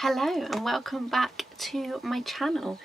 Hello and welcome back to my channel.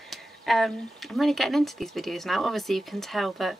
Um, I'm really getting into these videos now. Obviously you can tell that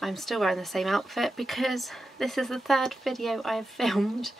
I'm still wearing the same outfit because this is the third video I've filmed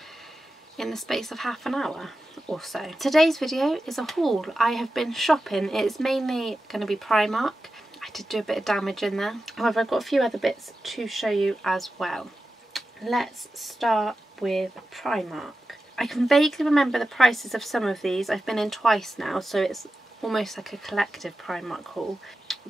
in the space of half an hour or so. Today's video is a haul. I have been shopping. It's mainly going to be Primark. I did do a bit of damage in there. However, I've got a few other bits to show you as well. Let's start with Primark. I can vaguely remember the prices of some of these. I've been in twice now, so it's almost like a collective Primark haul.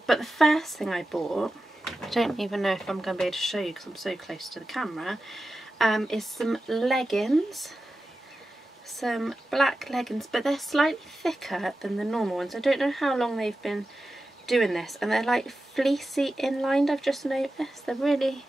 But the first thing I bought, I don't even know if I'm going to be able to show you because I'm so close to the camera, um, is some leggings. Some black leggings, but they're slightly thicker than the normal ones. I don't know how long they've been doing this, and they're like fleecy inlined, I've just noticed. They're really,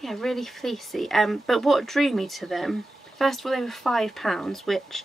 yeah, really fleecy. Um, but what drew me to them First of all, they were £5, which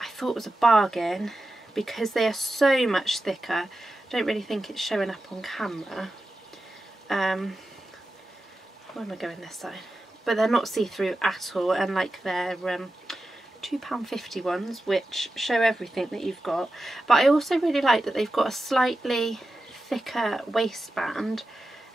I thought was a bargain because they are so much thicker. I don't really think it's showing up on camera. Um, where am I going this side? But they're not see-through at all and like they're um, £2.50 ones which show everything that you've got. But I also really like that they've got a slightly thicker waistband.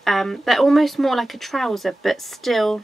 Um, they're almost more like a trouser but still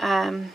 um,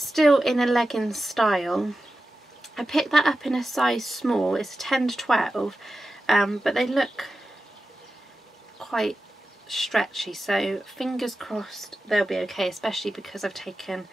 still in a legging style. I picked that up in a size small, it's 10 to 12, um, but they look quite stretchy, so fingers crossed they'll be okay, especially because I've taken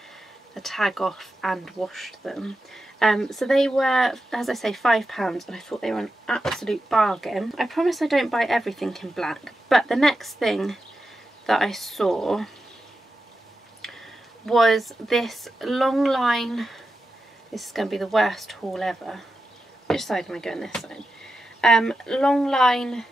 the tag off and washed them. Um, so they were, as I say, £5 and I thought they were an absolute bargain. I promise I don't buy everything in black, but the next thing that I saw was this long line, this is going to be the worst haul ever, which side am I going this side? Um, long line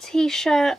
t-shirt,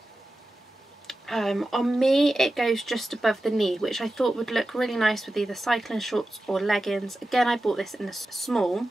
um, on me it goes just above the knee which I thought would look really nice with either cycling shorts or leggings. Again I bought this in a small.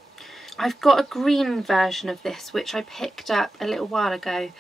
I've got a green version of this which I picked up a little while ago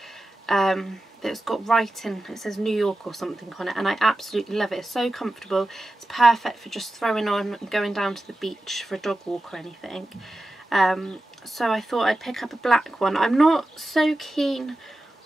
um, that's got writing, it says New York or something on it and I absolutely love it. It's so comfortable, it's perfect for just throwing on and going down to the beach for a dog walk or anything. Um, so I thought I'd pick up a black one. I'm not so keen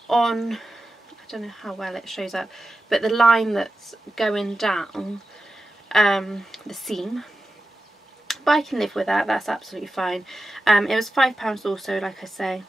on, I don't know how well it shows up, but the line that's going down um, the seam. But I can live with that, that's absolutely fine. Um, it was £5 also, like I say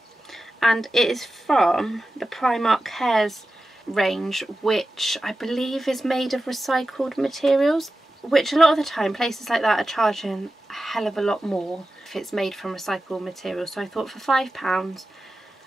and it is from the Primark Cares range which I believe is made of recycled materials which a lot of the time places like that are charging a hell of a lot more if it's made from recycled material so I thought for five pounds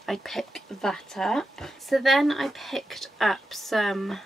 I'd pick that up. So then I picked up some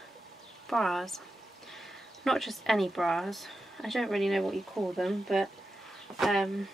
bras, not just any bras, I don't really know what you call them but um,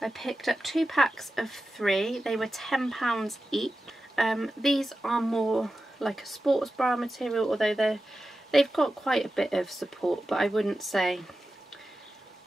I picked up two packs of three. They were £10 each. Um, these are more like a sports bra material, although they're, they've got quite a bit of support, but I wouldn't say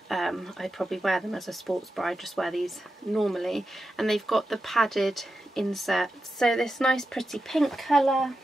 um, I'd probably wear them as a sports bra. I just wear these normally. And they've got the padded inserts. So this nice pretty pink colour,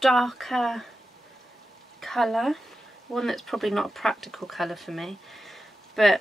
darker colour, one that's probably not a practical colour for me, but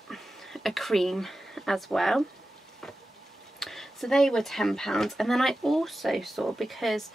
a cream as well. So they were £10 and then I also saw because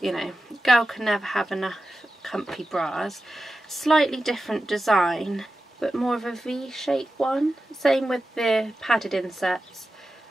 you know girl can never have enough comfy bras slightly different design but more of a V-shaped one. Same with the padded inserts.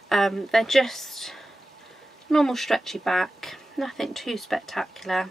Um, they're just normal stretchy back nothing too spectacular.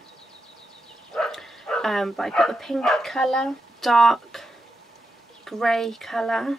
Um, but I got the pink colour dark grey colour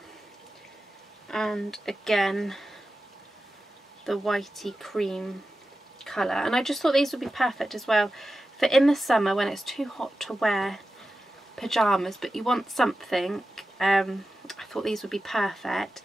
and again the whitey cream colour. And I just thought these would be perfect as well for in the summer when it's too hot to wear pyjamas but you want something um, I thought these would be perfect.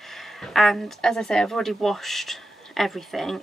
And as I say I've already washed everything.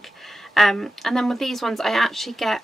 Um, and then with these ones I actually get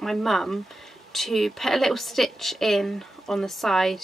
my mum to put a little stitch in on the side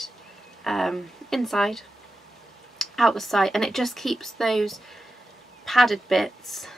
um, inside out the side and it just keeps those padded bits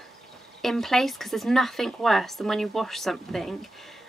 in place because there's nothing worse than when you wash something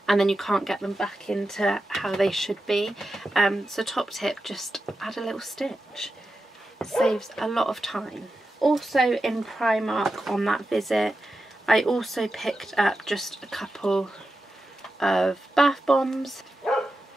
and then you can't get them back into how they should be. Um, so top tip, just add a little stitch. Saves a lot of time. also in Primark on that visit I also picked up just a couple of bath bombs.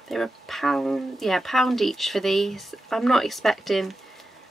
They were pound, yeah, pound each for these. I'm not expecting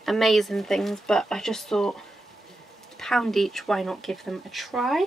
amazing things, but I just thought pound each, why not give them a try?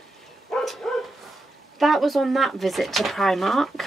That was on that visit to Primark.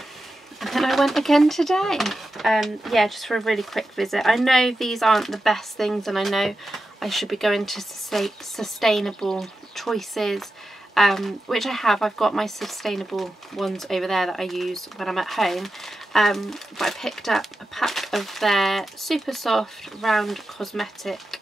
And then I went again today. Um, yeah, just for a really quick visit. I know these aren't the best things and I know I should be going to sustainable choices um, which I have. I've got my sustainable ones over there that I use when I'm at home. Um, but I picked up a pack of their super soft round cosmetic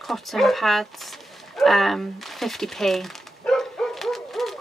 cotton pads, um, 50p.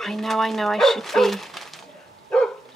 I know, I know I should be...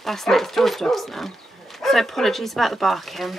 That's next door's dogs now. So apologies about the barking.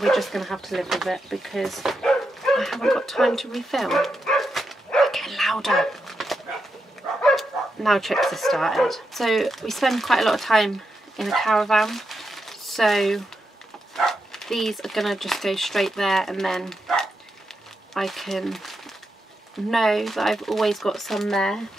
We're just going to have to live with it because I haven't got time to refill. Get louder now tricks have started. So we spend quite a lot of time in a caravan. So these are going to just go straight there and then I can know that I've always got some there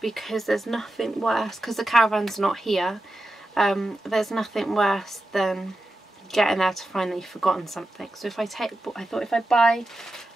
because there's nothing worse because the caravan's not here um, there's nothing worse than getting there to find that you've forgotten something so if I take I thought if I buy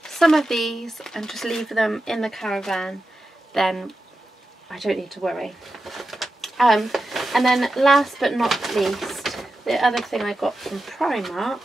some of these and just leave them in the caravan then I don't need to worry. Um, and then last but not least, the other thing I got from Primark,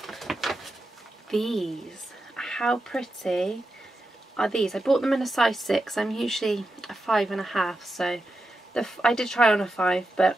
these. How pretty are these? I bought them in a size 6. I'm usually a five and a half, so the I did try on a 5, but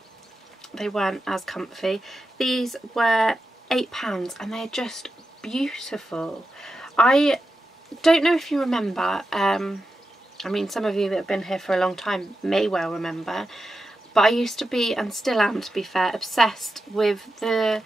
they weren't as comfy. These were £8 and they're just beautiful. I don't know if you remember, um, I mean, some of you that have been here for a long time may well remember, but I used to be, and still am to be fair, obsessed with the,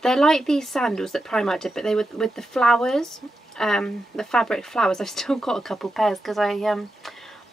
they're like these sandals that Primark did, but they were with the flowers, um, the fabric flowers. I've still got a couple pairs because I um,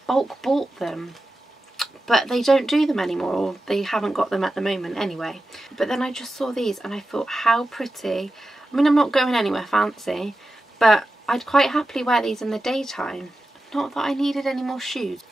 bulk bought them but they don't do them anymore or they haven't got them at the moment anyway but then I just saw these and I thought how pretty I mean I'm not going anywhere fancy but I'd quite happily wear these in the daytime not that I needed any more shoes.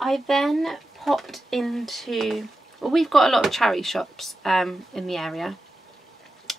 I then popped into, well we've got a lot of charity shops um, in the area.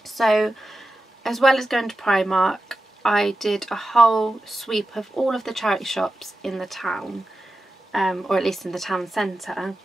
So as well as going to Primark, I did a whole sweep of all of the charity shops in the town, um, or at least in the town centre,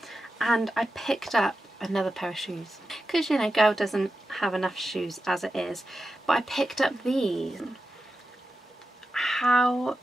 and I picked up another pair of shoes. Because, you know, girl doesn't have enough shoes as it is. But I picked up these. How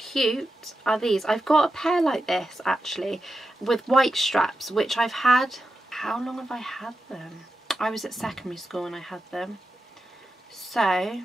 cute are these? I've got a pair like this actually with white straps which I've had, how long have I had them? I was at secondary school when I had them. So,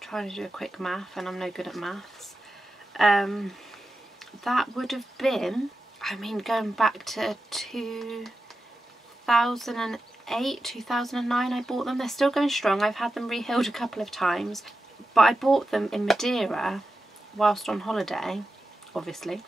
trying to do a quick math and I'm no good at maths. Um, that would have been, I mean going back to 2008, 2009 I bought them. They're still going strong. I've had them rehealed a couple of times but I bought them in Madeira whilst on holiday, obviously.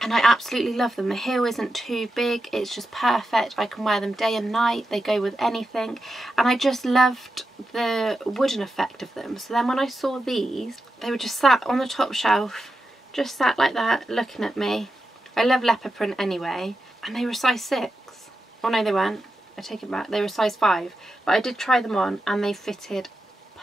And I absolutely love them. The heel isn't too big. It's just perfect. I can wear them day and night. They go with anything. And I just loved the wooden effect of them. So then when I saw these, they were just sat on the top shelf, just sat like that, looking at me. I love leopard print anyway. And they were size 6. Oh no, they weren't. I take it back. They were size 5. But I did try them on and they fitted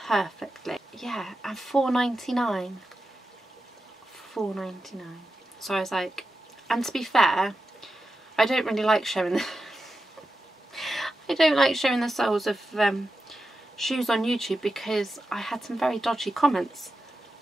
perfectly. Yeah, and four ninety nine. Four ninety nine. So I was like, and to be fair, I don't really like showing the. I don't like showing the soles of um, shoes on YouTube because I had some very dodgy comments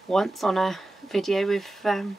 once on a video with um,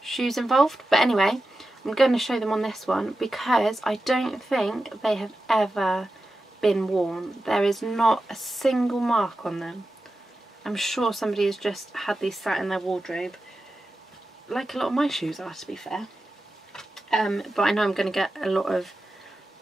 shoes involved. But anyway, I'm going to show them on this one because I don't think they have ever been worn. There is not a single mark on them. I'm sure somebody has just had these sat in their wardrobe, like a lot of my shoes are to be fair. Um, but I know I'm going to get a lot of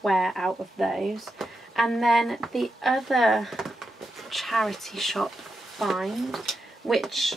wear out of those. And then the other charity shop find, which,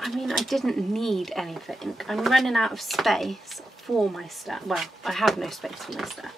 I mean, I didn't need anything. I'm running out of space for my stuff. Well, I have no space for my stuff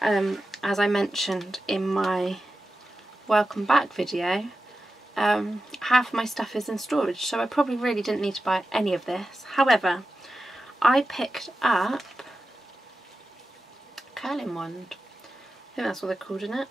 um, as I mentioned in my welcome back video, um, half my stuff is in storage so I probably really didn't need to buy any of this. However, I picked up curling wand. I think that's what they're called, isn't it?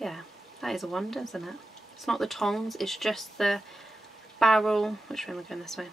Yeah, that is a wand, isn't it? It's not the tongs, it's just the barrel. Which way am I going this way?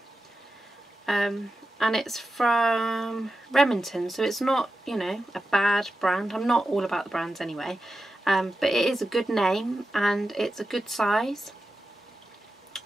Um, and it's from Remington, so it's not, you know, a bad brand. I'm not all about the brands anyway, um, but it is a good name and it's a good size.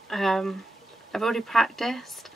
Um, I've already practiced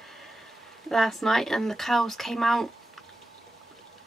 last night and the curls came out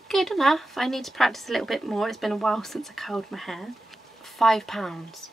good enough. I need to practice a little bit more. It's been a while since I curled my hair. Five pounds.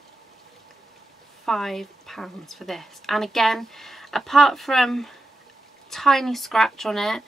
Five pounds for this. And again, apart from tiny scratch on it,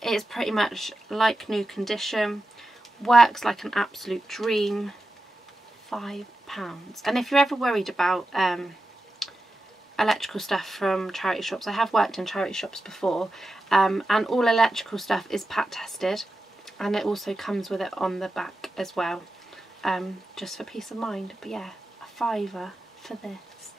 it is pretty much like new condition. Works like an absolute dream. Five pounds. And if you're ever worried about um, electrical stuff from charity shops, I have worked in charity shops before, um, and all electrical stuff is PAT tested and it also comes with it on the back as well um, just for peace of mind but yeah a fiver for this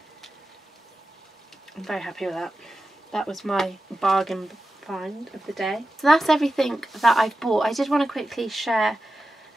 I'm very happy with that that was my bargain find of the day. So that's everything that I've bought. I did want to quickly share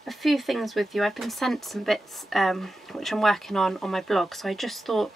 a few things with you. I've been sent some bits um, which I'm working on on my blog so I just thought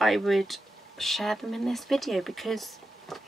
I would share them in this video because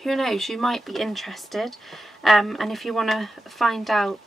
who knows you might be interested. Um, and if you want to find out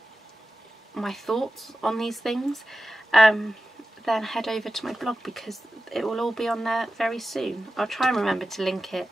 my thoughts on these things um, then head over to my blog because it will all be on there very soon. I'll try and remember to link it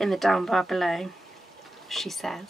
in the down bar below, she says.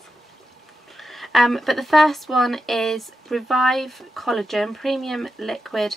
Um, but the first one is Revive Collagen Premium Liquid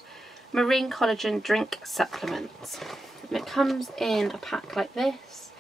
Marine Collagen Drink Supplements. And it comes in a pack like this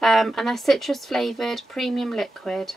um, and they're citrus flavoured premium liquid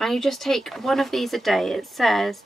and you just take one of these a day. It says,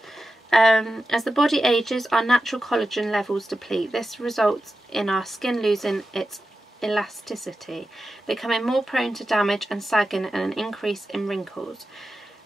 um, as the body ages, our natural collagen levels deplete. This results in our skin losing its elasticity, becoming more prone to damage and sagging and an increase in wrinkles.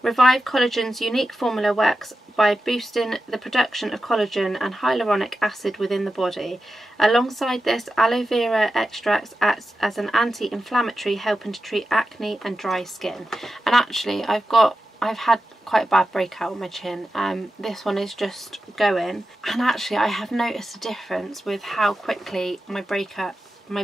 Revive Collagen's unique formula works by boosting the production of collagen and hyaluronic acid within the body. Alongside this, aloe vera extracts acts as an anti-inflammatory, helping to treat acne and dry skin. And actually, I've got I've had quite a bad breakout on my chin. Um, this one is just going. And actually I have noticed a difference with how quickly my breakout, my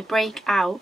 breakout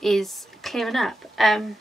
is clearing up. Um,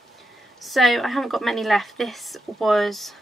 so I haven't got many left. This was,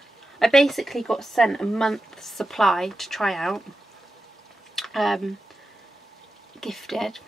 I basically got sent a month's supply to try out. Um, gifted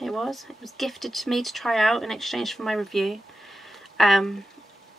it was. It was gifted to me to try out in exchange for my review. Um,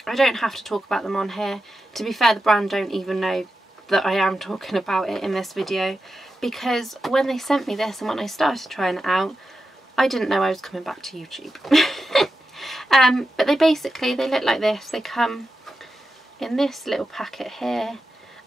I don't have to talk about them on here. To be fair, the brand don't even know that I am talking about it in this video because when they sent me this and when I started trying it out, I didn't know I was coming back to YouTube. um, but they basically, they look like this. They come in this little packet here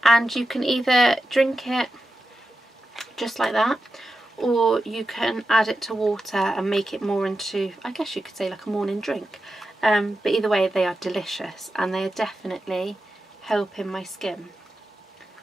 and you can either drink it just like that or you can add it to water and make it more into, I guess you could say like a morning drink. Um, but either way they are delicious and they are definitely helping my skin.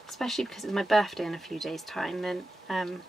Especially because it's my birthday in a few days time and um,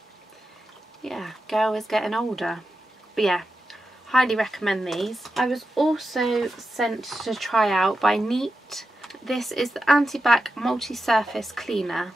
yeah, girl is getting older. But yeah, highly recommend these. I was also sent to try out by Neat. This is the Anti-Bac Multi-Surface Cleaner.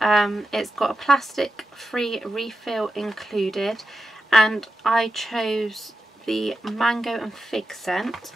Um, it's got a plastic free refill included and I chose the mango and fig scent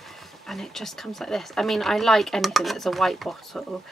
and it just comes like this. I mean I like anything that's a white bottle.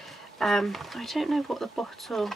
Um, I don't know what the bottle,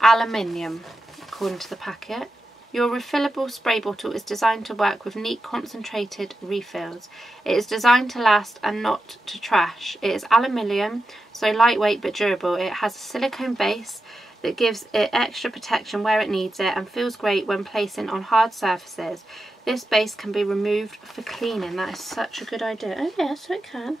aluminium according to the packet. Your refillable spray bottle is designed to work with neat concentrated refills. It is designed to last and not to trash. It is aluminium, so lightweight but durable. It has a silicone base that gives it extra protection where it needs it and feels great when placing on hard surfaces. This base can be removed for cleaning. That is such a good idea. Oh yeah, so it can.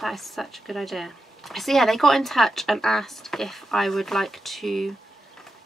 That is such a good idea. So yeah, they got in touch and asked if I would like to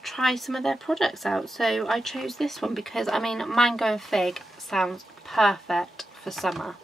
try some of their products out. So I chose this one because, I mean, mango and fig sounds perfect for summer.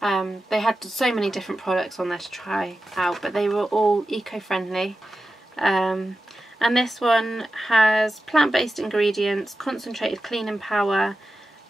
Um, they had so many different products on there to try out, but they were all eco-friendly. Um, And this one has plant-based ingredients, concentrated cleaning power,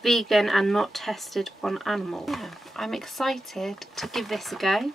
vegan and not tested on animals. Yeah, I'm excited to give this a go.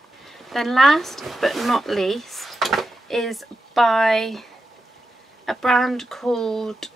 Then last but not least is by a brand called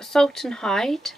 Salt and Hide.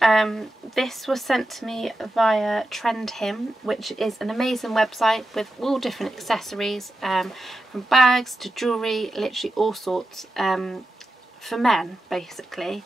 Um, this was sent to me via Trendhim, which is an amazing website with all different accessories, um, from bags to jewellery, literally all sorts, um, for men basically.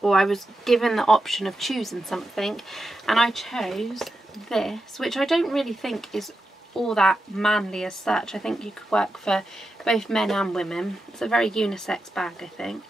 Or I was given the option of choosing something and I chose this, which I don't really think is all that manly as such. I think you could work for both men and women. It's a very unisex bag, I think.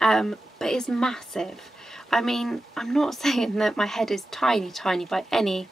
Um, but it's massive. I mean, I'm not saying that my head is tiny, tiny by any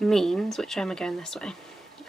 means. Which way am I going this way?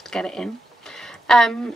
To get it in. Um,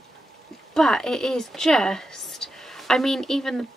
but it is just, I mean, even the,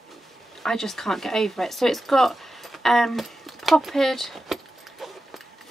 I just can't get over it. So it's got um, poppered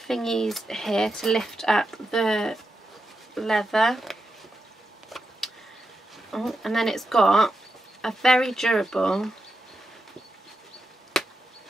thingies here to lift up the leather. Oh, and then it's got a very durable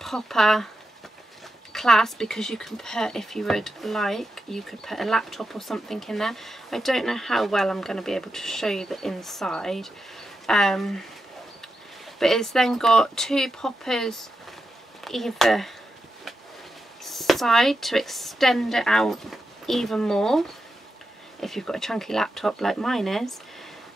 popper clasp because you can put, if you would like, you could put a laptop or something in there. I don't know how well I'm going to be able to show you the inside. Um, but it's then got two poppers either side to extend it out even more if you've got a chunky laptop like mine is.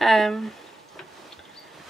Um,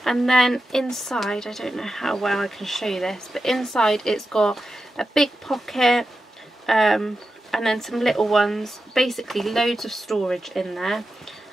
and then inside, I don't know how well I can show you this, but inside it's got a big pocket um, and then some little ones, basically loads of storage in there.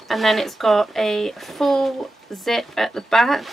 And then it's got a full zip at the back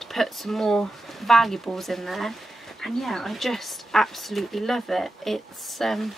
to put some more valuables in there. And yeah, I just absolutely love it. It's um,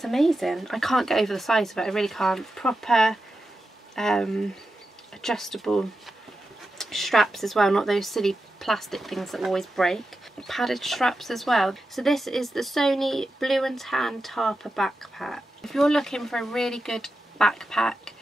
it's amazing. I can't get over the size of it, I really can't. Proper um, adjustable straps as well, not those silly plastic things that always break. Padded straps as well. So this is the Sony Blue and Tan Tarpa backpack. If you're looking for a really good backpack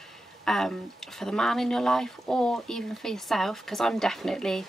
um, for the man in your life or even for yourself, because I'm definitely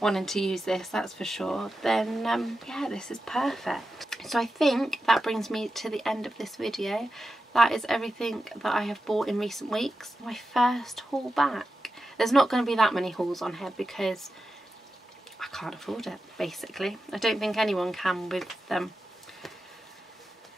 wanting to use this, that's for sure, then um, yeah, this is perfect. So I think that brings me to the end of this video. That is everything that I have bought in recent weeks. My first haul back. There's not going to be that many hauls on here because I can't afford it, basically. I don't think anyone can with um,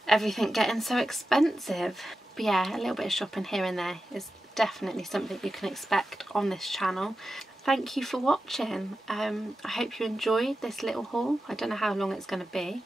everything getting so expensive. But yeah, a little bit of shopping here and there is definitely something you can expect on this channel. Thank you for watching. Um, I hope you enjoyed this little haul. I don't know how long it's going to be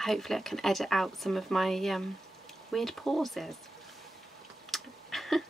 hopefully I can edit out some of my um, weird pauses.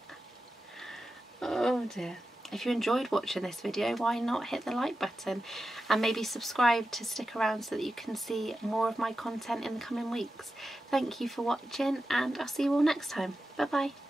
oh dear. If you enjoyed watching this video, why not hit the like button and maybe subscribe to stick around so that you can see more of my content in the coming weeks. Thank you for watching and I'll see you all next time. Bye bye.